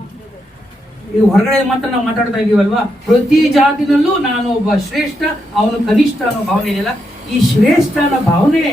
ಈಗ ಹೊರಗಡೆ ಮಾತ್ರ ನಾವು ಮಾತಾಡ್ತಾ ಇದೀವಲ್ವಾ? ಪ್ರತಿ ಜಾತಿನಲ್ಲೂ ನಾನು ಒಬ್ಬ ಶ್ರೇಷ್ಠ, ಅವನು ಕನಿಷ್ಠ ಅನ್ನೋ ಭಾವನೆ ಇದೆಯಲ್ಲ? ಈ ಶ್ರೇಷ್ಠ ಅನ್ನೋ ಭಾವನೆ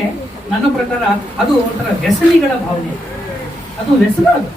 ನನ್ನ ಪ್ರಕಾರ ಅದು ಒಂಥರ ವ್ಯಸನಿಗಳ ಭಾವನೆ. ಅದು ವ್ಯಸನ ಅದು.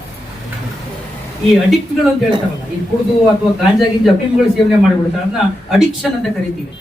ಈ ಅಡಿಕ್ಟ್ಗಳು ಅಂತ ಹೇಳ್ತಾರಲ್ಲ, ಈ ಕುಡಿದು ಅಥವಾ ಗಾಂಜಾ ಗಿಂಜ ಅಫೀಮ್ಗಳು ಸೇವನೆ ಮಾಡಿಬಿಡ್ತಾರೆ ಅದನ್ನ ಅಡಿಕ್ಷನ್ ಅಂತ ಕರಿತೀವಿ.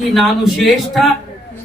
ಈ ನಾನು ಶ್ರೇಷ್ಠ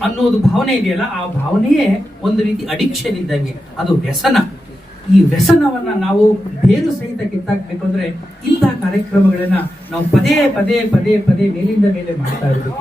ಅನ್ನೋದು ಭಾವನೆ ಇದೆಯಲ್ಲ, ಆ ಭಾವನೆಯೇ ಒಂದು ರೀತಿ ಅಡಿಕ್ಷನ್ ಇದ್ದಂಗೆ. ಅದು ವ್ಯಸನ. ಈ ವ್ಯಸನವನ್ನ ನಾವು ಬೇರು ಸಹಿತ ಕಿತ್ತಾಕ್ಬೇಕು ಅಂದ್ರೆ ಇಂತಹ ಕಾರ್ಯಕ್ರಮಗಳನ್ನ ನಾವು ಪದೇ ಪದೇ ಪದೇ ಪದೇ ಮೇಲಿಂದ ಮೇಲೆ ಮಾಡ್ತಾ ಇದ್ದೀವಿ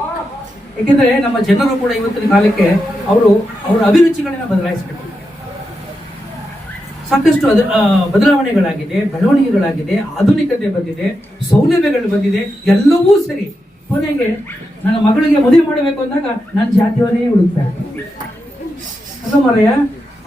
ಯಾಕೆಂದ್ರೆ ನಮ್ಮ ಜನರು ಕೂಡ ಇವತ್ತಿನ ಕಾಲಕ್ಕೆ ಅವರು ಅವರ ಅಭಿರುಚಿಗಳನ್ನ ಬದಲಾಯಿಸಬೇಕು. ಸಾಕಷ್ಟು ಅದ ಬದಲಾವಣೆಗಳಾಗಿದೆ, ಬೆಳವಣಿಗೆಗಳಾಗಿದೆ, ಆಧುನಿಕತೆ ಬಂದಿದೆ, ಸೌಲಭ್ಯಗಳು ಬಂದಿದೆ, ಎಲ್ಲವೂ ಸರಿ. ಕೊನೆಗೆ ನನ್ನ ಮಗಳಿಗೆ ಮದುವೆ ಮಾಡಬೇಕು ಅಂದಾಗ ನನ್ನ ಜಾತಿಯವನೇ ಹುಡುಕ್ತಾ ಇರ್ತಾರೆ ಅಲ್ಲ ಮರಯ್ಯ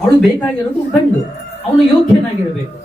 ಅವಳು ಬೇಕಾಗಿರೋದು ಗಂಡು ಅವನು ಯೋಗ್ಯನಾಗಿರಬೇಕು.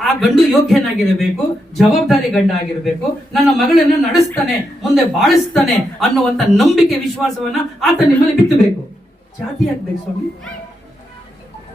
ಆ ಗಂಡು ಯೋಗ್ಯನಾಗಿರಬೇಕು, ಜವಾಬ್ದಾರಿ ಗಂಡ ಆಗಿರಬೇಕು ನನ್ನ ಮಗಳನ್ನ ನಡೆಸ್ತಾನೆ, ಮುಂದೆ ಬಾಳಿಸ್ತಾನೆ ಅನ್ನುವಂತ ನಂಬಿಕೆ, ವಿಶ್ವಾಸವನ್ನ ಆತ ನಿಮ್ಮಲ್ಲಿ ಬಿತ್ತಬೇಕು. ಜಾತಿ ಆಗ್ಬೇಕು ಸ್ವಾಮಿ.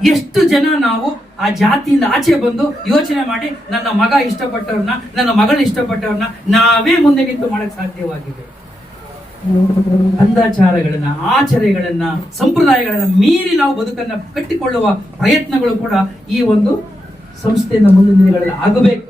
ಎಷ್ಟು ಜನ ನಾವು ಆ ಜಾತಿಯಿಂದ ಆಚೆ ಬಂದು ಯೋಚನೆ ಮಾಡಿ, ನನ್ನ ಮಗ ಇಷ್ಟಪಟ್ಟವ್ರನ್ನ, ನನ್ನ ಮಗಳು ಇಷ್ಟಪಟ್ಟವ್ರನ್ನ ನಾವೇ ಮುಂದೆ ನಿಂತು ಮಾಡಕ್ ಸಾಧ್ಯವಾಗಿದೆ. ಅಂದಾಚಾರಗಳನ್ನ ಆಚರಣೆಗಳನ್ನ ಸಂಪ್ರದಾಯಗಳನ್ನ ಮೀರಿ ನಾವು ಬದುಕನ್ನ ಕಟ್ಟಿಕೊಳ್ಳುವ ಪ್ರಯತ್ನಗಳು ಕೂಡ ಈ ಒಂದು ಸಂಸ್ಥೆಯಿಂದ ಮುಂದಿನ ದಿನಗಳಲ್ಲಿ ಆಗಬೇಕು.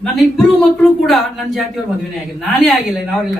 ನನ್ನ ಇಬ್ಬರು ಮಕ್ಕಳು ಕೂಡ ನನ್ನ ಜಾತಿಯವರು ಮದುವೆನೇ ಆಗಿಲ್ಲ. ನಾನೇ ಆಗಿಲ್ಲ ನಾವೆಲ್ಲ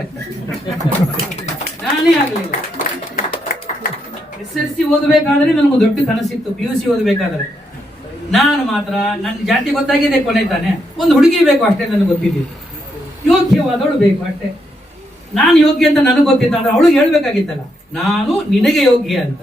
ನಾನೇ ಆಗಲಿಲ್ಲ. ಎಸ್ ಎಲ್ ಸಿ ಓದಬೇಕಾದ್ರೆ ನನಗೆ ದೊಡ್ಡ ಕನಸಿತ್ತು ಪಿ ಯು ಸಿ ಓದಬೇಕಾದ್ರೆ. ನಾನು ಮಾತ್ರ ನನ್ನ ಜಾತಿ ಗೊತ್ತಾಗಿದೆ ಕೊನೆ ತಾನೆ. ಒಂದು ಹುಡುಗಿ ಬೇಕು ಅಷ್ಟೇ ನನಗೆ ಗೊತ್ತಿದ್ದೀವಿ ಯೋಗ್ಯವಾದವಳು ಬೇಕು ಅಷ್ಟೇ. ನಾನು ಯೋಗ್ಯ ಅಂತ ನನಗೆ ಗೊತ್ತಿತ್ತು ಅಂದ್ರೆ ಅವಳು ಹೇಳ್ಬೇಕಾಗಿತ್ತಲ್ಲ. ನಾನು ನಿನಗೆ ಯೋಗ್ಯ ಅಂತ.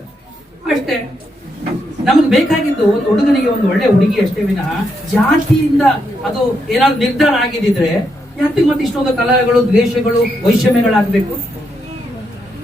ಅಷ್ಟೇ. ನಮಗೆ ಬೇಕಾಗಿದ್ದು ಒಂದು ಹುಡುಗನಿಗೆ ಒಂದು ಒಳ್ಳೆ ಹುಡುಗಿ ಅಷ್ಟೇ ವಿನಃ ಜಾತಿಯಿಂದ ಅದು ಏನಾದ್ರು ನಿರ್ಧಾರ ಆಗಿದ್ದಿದ್ರೆ ಯಾಕೆ ಮತ್ತೆ ಇಷ್ಟೊಂದು ಕಲಹಗಳು, ದ್ವೇಷಗಳು, ವೈಷಮ್ಯಗಳಾಗಬೇಕು.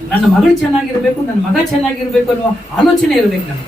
ನನ್ನ ಮಗಳು ಚೆನ್ನಾಗಿರ್ಬೇಕು, ನನ್ನ ಮಗ ಚೆನ್ನಾಗಿರ್ಬೇಕು ಅನ್ನುವ ಆಲೋಚನೆ ಇರ್ಬೇಕು ನಮಗೆ.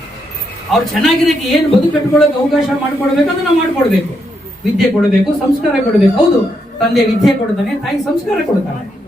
ಅವ್ರು ಚೆನ್ನಾಗಿರಕ್ಕೆ ಏನು ಬದುಕು ಕಟ್ಕೊಳ್ಳೋಕೆ ಅವಕಾಶ ಮಾಡ್ಕೊಡ್ಬೇಕು ಅದನ್ನ ಮಾಡ್ಕೊಡ್ಬೇಕು. ವಿದ್ಯೆ ಕೊಡಬೇಕು, ಸಂಸ್ಕಾರ ಕೊಡಬೇಕು. ಹೌದು, ತಂದೆ ವಿದ್ಯೆ ಕೊಡ್ತಾನೆ, ತಾಯಿ ಸಂಸ್ಕಾರ ಕೊಡ್ತಾನೆ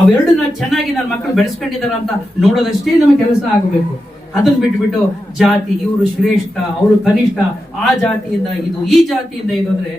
ಅವೆರಡನ್ನ ಚೆನ್ನಾಗಿ ನನ್ನ ಮಕ್ಕಳು ಬೆಳೆಸ್ಕೊಂಡಿದ್ದಾರೆ ಅಂತ ನೋಡೋದಷ್ಟೇ ನಮಗೆ ಕೆಲಸ ಆಗಬೇಕು. ಅದನ್ನ ಬಿಟ್ಬಿಟ್ಟು ಜಾತಿ, ಇವರು ಶ್ರೇಷ್ಠ, ಅವರು ಕನಿಷ್ಠ, ಆ ಜಾತಿಯಿಂದ ಇದು, ಈ ಜಾತಿಯಿಂದ ಇದು ಅಂದ್ರೆ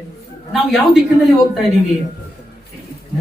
ನಾವು ಯಾವ ದಿಕ್ಕಿನಲ್ಲಿ ಹೋಗ್ತಾ ಇದ್ದೀವಿ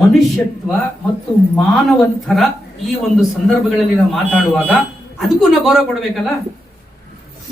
ಮನುಷ್ಯತ್ವ ಮತ್ತು ಮಾನವಂತರ ಈ ಒಂದು ಸಂದರ್ಭಗಳಲ್ಲಿ ನಾವು ಮಾತಾಡುವಾಗ ಅದಕ್ಕೂ ನಾವು ಗೌರವ ಕೊಡಬೇಕಲ್ಲ?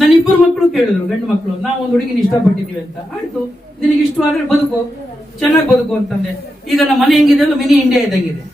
ನನ್ನ ಇಬ್ಬರು ಮಕ್ಕಳು ಕೇಳಿದ್ರು, ಗಂಡು ಮಕ್ಕಳು ನಾವು ಒಂದು ಹುಡುಗಿನ ಇಷ್ಟಪಟ್ಟಿದ್ದೀವಿ ಅಂತ. ಆಯ್ತು, ನಿನಗೆ ಇಷ್ಟವಾದ್ರೆ ಬದುಕು, ಚೆನ್ನಾಗಿ ಬದುಕು ಅಂತಂದೆ. ಈಗ ನಮ್ಮ ಮನೆ ಹೆಂಗಿದೆ? ಅಂದ್ರೆ ಮಿನಿ ಇಂಡಿಯಾ ಇದ್ದಂಗಿದೆ.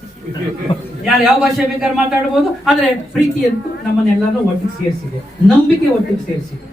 ಯಾರು ಯಾವ ಭಾಷೆ ಬೇಕಾದ್ರೆ ಮಾತಾಡ್ಬೋದು, ಆದ್ರೆ ಪ್ರೀತಿ ಅಂತೂ ನಮ್ಮನ್ನೆಲ್ಲರೂ ಒಟ್ಟಿಗೆ ಸೇರಿಸಿದೆ. ನಂಬಿಕೆ ಒಟ್ಟಿಗೆ ಸೇರಿಸಿದೆ.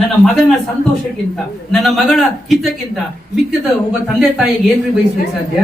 ನನ್ನ ಮಗನ ಸಂತೋಷಕ್ಕಿಂತ, ನನ್ನ ಮಗಳ ಹಿತಕ್ಕಿಂತ ಮಿಕ್ಕದ ಒಬ್ಬ ತಂದೆ ತಾಯಿಗೆ ಏನ್ರಿ ಬಯಸ್ಲಿಕ್ಕೆ ಸಾಧ್ಯ?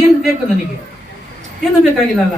ಏನ್ ಬೇಕು ನನಗೆ? ಏನು ಬೇಕಾಗಿಲ್ಲ ಅಲ್ಲ.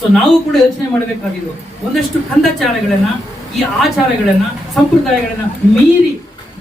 ಸೊ ನಾವು ಕೂಡ ಯೋಚನೆ ಮಾಡಬೇಕಾಗಿದ್ದು ಒಂದಷ್ಟು ಕಂದಾಚಾರಗಳನ್ನ, ಈ ಆಚಾರಗಳನ್ನ, ಸಂಪ್ರದಾಯಗಳನ್ನ ಮೀರಿ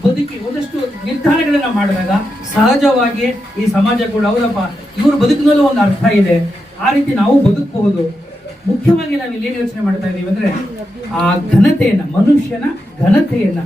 ಬದುಕಿ ಒಂದಷ್ಟು ನಿರ್ಧಾರಗಳನ್ನ ಮಾಡಿದಾಗ ಸಹಜವಾಗಿ ಈ ಸಮಾಜ ಕೂಡ ಹೌದಪ್ಪ, ಇವ್ರ ಬದುಕಿನಲ್ಲೂ ಒಂದು ಅರ್ಥ ಇದೆ. ಆ ರೀತಿ ನಾವು ಬದುಕಬಹುದು. ಮುಖ್ಯವಾಗಿ ನಾವು ಇಲ್ಲಿ ಏನು ಯೋಚನೆ ಮಾಡ್ತಾ ಇದ್ದೀವಿ ಅಂದ್ರೆ, ಆ ಘನತೆಯನ್ನ, ಮನುಷ್ಯನ ಘನತೆಯನ್ನ,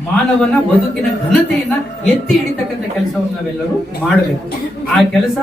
ಮಾನವನ ಬದುಕಿನ ಘನತೆಯನ್ನ ಎತ್ತಿ ಹಿಡಿತಕ್ಕಂಥ ಕೆಲಸವನ್ನು ನಾವೆಲ್ಲರೂ ಮಾಡಬೇಕು. ಆ ಕೆಲಸ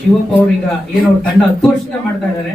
ಶಿವಪ್ಪ ಅವ್ರೀಗ ಏನು ತಂಡ ಹತ್ತು ವರ್ಷದಿಂದ ಮಾಡ್ತಾ ಇದ್ದಾರೆ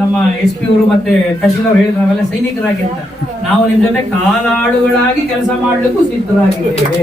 ನಮ್ಮ ಎಸ್ ಪಿ ಅವರು ಮತ್ತೆ ತಹಶೀಲ್ ಅವರು ಹೇಳಿದ್ರು, ನಾವೆಲ್ಲ ಸೈನಿಕರಾಗಿ ಅಂತ ನಾವು ನಿಮ್ ಜೊತೆ ಕಾಲಾಡುಗಳಾಗಿ ಕೆಲಸ ಮಾಡಲಿಕ್ಕೂ ಸಿದ್ಧರಾಗಿದ್ದೇವೆ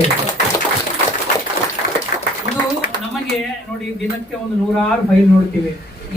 ಇದು ನಮಗೆ ನೋಡಿ, ದಿನಕ್ಕೆ ಒಂದು ನೂರಾರು ಫೈಲ್ ನೋಡ್ತೀವಿ.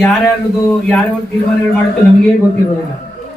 ಯಾರ್ಯಾರದು ಯಾರ್ಯಾವ ತೀರ್ಮಾನಗಳು ಮಾಡುತ್ತೋ ನಮಗೆ ಗೊತ್ತಿರೋದಿಲ್ಲ.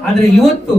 ಆದ್ರೆ ಇವತ್ತು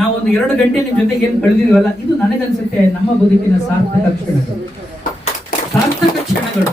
ನಾವು ಒಂದು ಎರಡು ಗಂಟೆ ನಿಮ್ ಜೊತೆಗೆ ಏನ್ ಕಳೆದಿದೀವಲ್ಲ ಇದು ನನಗನ್ಸುತ್ತೆ, ನಮ್ಮ ಬದುಕಿನ ಸಾರ್ಥಕ ಕ್ಷಣಗಳು. ಸಾರ್ಥಕ ಕ್ಷಣಗಳು.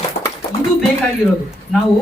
ಇದು ಬೇಕಾಗಿರೋದು. ನಾವು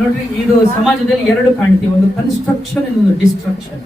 ನೋಡ್ರಿ, ಇದು ಸಮಾಜದಲ್ಲಿ ಎರಡು ಕಾಣ್ತೀವಿ. ಒಂದು ಕನ್ಸ್ಟ್ರಕ್ಷನ್ ಇನ್ನೊಂದು ಡಿಸ್ಟ್ರಕ್ಷನ್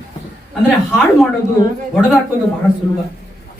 ಅಂದ್ರೆ ಹಾಳು ಮಾಡೋದು ಹೊಡೆದಾಕೋದು ಬಹಳ ಸುಲಭ.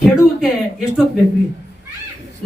ಕೆಡುವಕ್ಕೆ ಎಷ್ಟೊತ್ತು ಬೇಕ್ರಿ?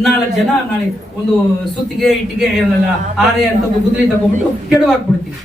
ನಾಲ್ಕು ಜನ, ನಾಳೆ ಒಂದು ಸುತ್ತಿಗೆ, ಇಟ್ಟಿಗೆ ಏನಲ್ಲ ಆರೆ ಅಂತ ತಗೊಂಡು ತಗೊಂಡ್ಬಿಟ್ಟು ಕೆಡವಾಕ್ಬಿಡ್ತೀವಿ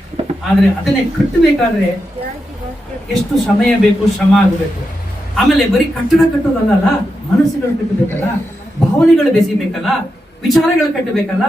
ಆದ್ರೆ ಅದನ್ನೇ ಕಟ್ಟಬೇಕಾದ್ರೆ ಎಷ್ಟು ಸಮಯ ಬೇಕು, ಶ್ರಮ ಆಗಬೇಕು. ಆಮೇಲೆ ಬರೀ ಕಟ್ಟಡ ಕಟ್ಟೋದಲ್ಲ ಮನಸ್ಸುಗಳು ಕಟ್ಟಬೇಕಲ್ಲ, ಭಾವನೆಗಳು ಬೆಸಿಬೇಕಲ್ಲ, ವಿಚಾರಗಳು ಕಟ್ಟಬೇಕಲ್ಲ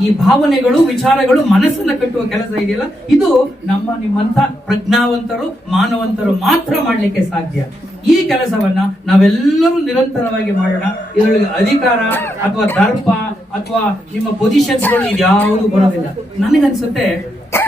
ಈ ಭಾವನೆಗಳು, ವಿಚಾರಗಳು ಮನಸ್ಸನ್ನ ಕಟ್ಟುವ ಕೆಲಸ ಇದೆಯಲ್ಲ? ಇದು ನಮ್ಮ ನಿಮ್ಮಂತ ಪ್ರಜ್ಞಾವಂತರು, ಮಾನವಂತರು ಮಾತ್ರ ಮಾಡಲಿಕ್ಕೆ ಸಾಧ್ಯ. ಈ ಕೆಲಸವನ್ನ ನಾವೆಲ್ಲರೂ ನಿರಂತರವಾಗಿ ಮಾಡೋಣ. ಇದರೊಳಗೆ ಅಧಿಕಾರ ಅಥವಾ ದರ್ಪ ಅಥವಾ ನಿಮ್ಮ ಪೊಸಿಷನ್ಸ್ಗಳು ಇದ್ಯಾವುದು ಬರೋದಿಲ್ಲ. ನನಗನ್ಸುತ್ತೆ,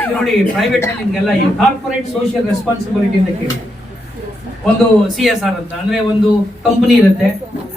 ಈಗ ನೋಡಿ ಪ್ರೈವೇಟ್ ಅಲ್ಲಿ ನಿಮ್ಗೆಲ್ಲ ಈ ಕಾರ್ಪೊರೇಟ್ ಸೋಷಿಯಲ್ ರೆಸ್ಪಾನ್ಸಿಬಿಲಿಟಿ ಅಂತ ಕೇಳಿ. ಒಂದು ಸಿ ಎಸ್ ಆರ್ ಅಂತ, ಅಂದ್ರೆ ಒಂದು ಕಂಪನಿ ಇರುತ್ತೆ.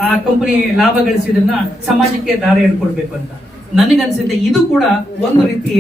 ಆ ಕಂಪನಿ ಲಾಭ ಗಳಿಸಿದ್ರನ್ನ ಸಮಾಜಕ್ಕೆ ದಾರಿ ಹೇಳ್ಕೊಡ್ಬೇಕು ಅಂತ. ನನಗನ್ಸುತ್ತೆ, ಇದು ಕೂಡ ಒಂದು ರೀತಿ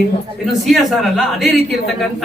ಏನು ಸಿ ಎಸ್ ಆರ್ ಅಲ್ಲ, ಅದೇ ರೀತಿ ಇರ್ತಕ್ಕಂತ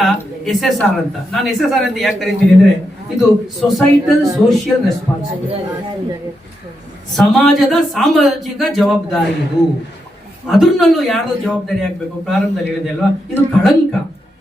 ಎಸ್ ಎಸ್ ಆರ್ ಅಂತ. ನಾನು ಎಸ್ ಎಸ್ ಆರ್ ಅಂತ ಯಾಕೆ ಕರಿತೀನಿ ಅಂದ್ರೆ, ಇದು ಸೊಸೈಟಲ್ ಸೋಷಿಯಲ್ ರೆಸ್ಪಾನ್ಸಿಬಿಲಿಟಿ ಸಮಾಜದ ಸಾಮಾಜಿಕ ಜವಾಬ್ದಾರಿ ಇದು. ಅದ್ರನ್ನಲ್ಲೂ ಯಾರ್ದು ಜವಾಬ್ದಾರಿ ಆಗ್ಬೇಕು? ಪ್ರಾರಂಭದಲ್ಲಿ ಹೇಳಿದೆ ಅಲ್ವಾ? ಇದು ಕಳಂಕ.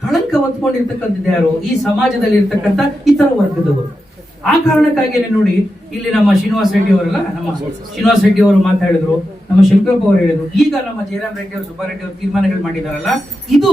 ಕಳಂಕ ಹೊತ್ಕೊಂಡಿರ್ತಕ್ಕಂಥದ್ದು ಯಾರು? ಈ ಸಮಾಜದಲ್ಲಿ ಇರ್ತಕ್ಕಂಥ ಇತರ ವರ್ಗದವರು. ಆ ಕಾರಣಕ್ಕಾಗಿಯೇ ನೋಡಿ, ಇಲ್ಲಿ ನಮ್ಮ ಶ್ರೀನಿವಾಸ ರೆಡ್ಡಿ ಅವರಲ್ಲ, ನಮ್ಮ ಶ್ರೀನಿವಾಸ ರೆಡ್ಡಿ ಅವರು ಮಾತಾಡಿದ್ರು, ನಮ್ಮ ಶಂಕರಪ್ಪ ಅವರು ಹೇಳಿದ್ರು. ಈಗ ನಮ್ಮ ಜಯರಾಮ್ ರೆಡ್ಡಿ ಅವರು, ಸುಬ್ಬಾರೆಡ್ಡಿ ಅವರು ತೀರ್ಮಾನಗಳು ಮಾಡಿದಾರಲ್ಲ, ಇದು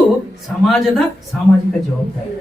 ಸಮಾಜದ ಸಾಮಾಜಿಕ ಜವಾಬ್ದಾರಿ.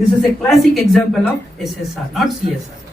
This is a classic example of S S R not C S R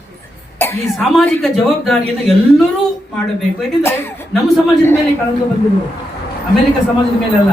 ಈ ಸಾಮಾಜಿಕ ಜವಾಬ್ದಾರಿಯನ್ನು ಎಲ್ಲರೂ ಮಾಡಬೇಕು. ಯಾಕೆಂದ್ರೆ ನಮ್ಮ ಸಮಾಜದ ಮೇಲೆ ಕಳೆದು ಬಂದಿದ್ರು ಅಮೆರಿಕ ಸಮಾಜದ ಮೇಲೆ ಅಲ್ಲ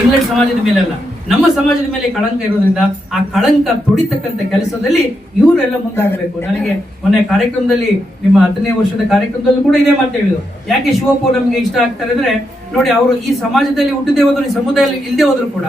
ಇಂಗ್ಲೆಂಡ್ ಸಮಾಜದ ಮೇಲೆ ಅಲ್ಲ, ನಮ್ಮ ಸಮಾಜದ ಮೇಲೆ ಕಳಂಕ ಇರೋದ್ರಿಂದ ಆ ಕಳಂಕ ತುಡಿತಕ್ಕಂತ ಕೆಲಸದಲ್ಲಿ ಇವರೆಲ್ಲ ಮುಂದಾಗಬೇಕು. ನನಗೆ ಮೊನ್ನೆ ಕಾರ್ಯಕ್ರಮದಲ್ಲಿ, ನಿಮ್ಮ ಹತ್ತನೇ ವರ್ಷದ ಕಾರ್ಯಕ್ರಮದಲ್ಲೂ ಕೂಡ ಇದೇ ಮಾತು ಹೇಳಿದ್ರು. ಯಾಕೆ ಶಿವಪ್ಪ ನಮ್ಗೆ ಇಷ್ಟ ಆಗ್ತಾರೆ ಅಂದ್ರೆ ನೋಡಿ ಅವರು ಈ ಸಮಾಜದಲ್ಲಿ ಹುಟ್ಟದೇ ಹೋದ್ರು, ಈ ಸಮುದಾಯದಲ್ಲಿ ಇಲ್ಲದೆ ಹೋದ್ರು ಕೂಡ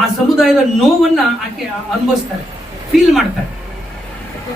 ಆ ಸಮುದಾಯದ ನೋವನ್ನ ಆಕೆ ಅನುಭವಿಸ್ತಾರೆ ಫೀಲ್ ಮಾಡ್ತಾರೆ.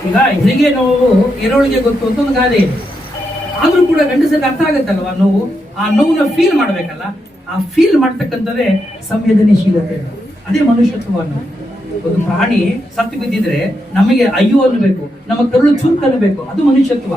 ಈಗ ಹೆರಿಗೆ ನೋವು, ಎರವಳಿಗೆ ಗೊತ್ತು ಅಂತ ಒಂದು ಗಾದೆ ಇದೆ. ಆದ್ರೂ ಕೂಡ ಗಂಡಸಕ್ಕೆ ಅರ್ಥ ಆಗುತ್ತಲ್ವಾ ನೋವು? ಆ ನೋವನ್ನ ಫೀಲ್ ಮಾಡ್ಬೇಕಲ್ಲ. ಆ ಫೀಲ್ ಮಾಡ್ತಕ್ಕಂಥದ್ದೇ ಸಂವೇದನಶೀಲತೆ. ಅದೇ ಮನುಷ್ಯತ್ವ ಅನ್ನೋದು ಒಂದು ಪ್ರಾಣಿ ಸತ್ತು ಬಿದ್ದಿದ್ರೆ ನಮಗೆ ಅಯ್ಯೋ ಅನ್ನಬೇಕು, ನಮ್ಮ ಕರುಳು ಚುರುಕು ಅನ್ನಬೇಕು, ಅದು ಮನುಷ್ಯತ್ವ.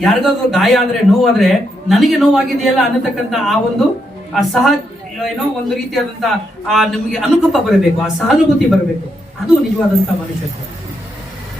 ಯಾರಿಗಾದ್ರೂ ಗಾಯ ಆದ್ರೆ, ನೋವಾದ್ರೆ ನನಗೆ ನೋವಾಗಿದೆಯಲ್ಲ ಅನ್ನತಕ್ಕಂಥ ಆ ಒಂದು, ಆ ಸಹ, ಏನೋ ಒಂದು ರೀತಿಯಾದಂತ ಆ ನಿಮಗೆ ಅನುಕಂಪ ಬರಬೇಕು, ಆ ಸಹಾನುಭೂತಿ ಬರಬೇಕು. ಅದು ನಿಜವಾದಂತ ಮನುಷ್ಯತ್ವ.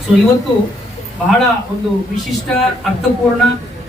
ಸೊ ಇವತ್ತು ಬಹಳ ಒಂದು ವಿಶಿಷ್ಟ, ಅರ್ಥಪೂರ್ಣ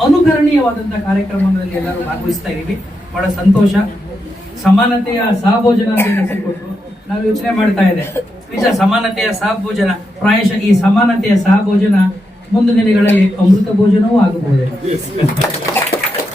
ಅನುಕರಣೀಯವಾದಂತಹ ಕಾರ್ಯಕ್ರಮಗಳಲ್ಲಿ ಎಲ್ಲರೂ ಭಾಗವಹಿಸ್ತಾ ಇದ್ದೀವಿ. ಬಹಳ ಸಂತೋಷ. ಸಮಾನತೆಯ ಸಹಭೋಜನ ನಾವು ಯೋಚನೆ ಮಾಡ್ತಾ ಇದೆ. ನಿಜ ಸಮಾನತೆಯ ಸಹಭೋಜನ ಪ್ರಾಯಶಃ ಈ ಸಮಾನತೆಯ ಸಹಭೋಜನ ಮುಂದಿನ ದಿನಗಳಲ್ಲಿ ಅಮೃತ ಭೋಜನವೂ ಆಗಬಹುದು?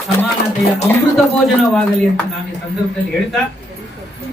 ಸಮಾನತೆಯ ಅಮೃತ ಭೋಜನವಾಗಲಿ ಅಂತ ನಾನು ಈ ಸಂದರ್ಭದಲ್ಲಿ ಹೇಳ್ತಾ,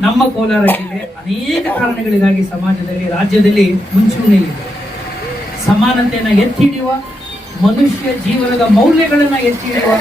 ನಮ್ಮ ಕೋಲಾರ ಜಿಲ್ಲೆ ಅನೇಕ ಕಾರಣಗಳಿಗಾಗಿ ಸಮಾಜದಲ್ಲಿ, ರಾಜ್ಯದಲ್ಲಿ ಮುಂಚೂಣಿಯಲ್ಲಿದೆ ಸಮಾನತೆಯನ್ನು ಎತ್ತಿಡಿಯುವ ಮನುಷ್ಯ ಜೀವನದ ಮೌಲ್ಯಗಳನ್ನು ಎತ್ತಿ ಹಿಡಿಯುವ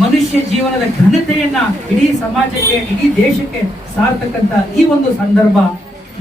ಮನುಷ್ಯ ಜೀವನದ ಘನತೆಯನ್ನ ಇಡೀ ಸಮಾಜಕ್ಕೆ, ಇಡೀ ದೇಶಕ್ಕೆ ಸಾರ್ತಕ್ಕಂತ ಈ ಒಂದು ಸಂದರ್ಭ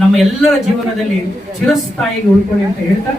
ನಮ್ಮ ಎಲ್ಲರ ಜೀವನದಲ್ಲಿ ಚಿರಸ್ಥಾಯಿಗೆ ಉಳ್ಕೊಳ್ಳಿ ಅಂತ ಹೇಳ್ತಾ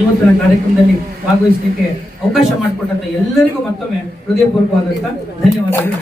ಇವತ್ತಿನ ಕಾರ್ಯಕ್ರಮದಲ್ಲಿ ಭಾಗವಹಿಸಲಿಕ್ಕೆ ಅವಕಾಶ ಮಾಡಿಕೊಟ್ಟಂತ ಎಲ್ಲರಿಗೂ ಮತ್ತೊಮ್ಮೆ ಹೃದಯಪೂರ್ವಕವಾದಂತ ಧನ್ಯವಾದಗಳು.